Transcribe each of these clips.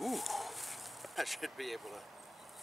Ooh, I should be able to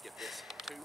get this two.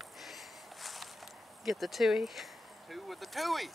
Get the tui. Two with the tui.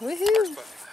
Woohoo!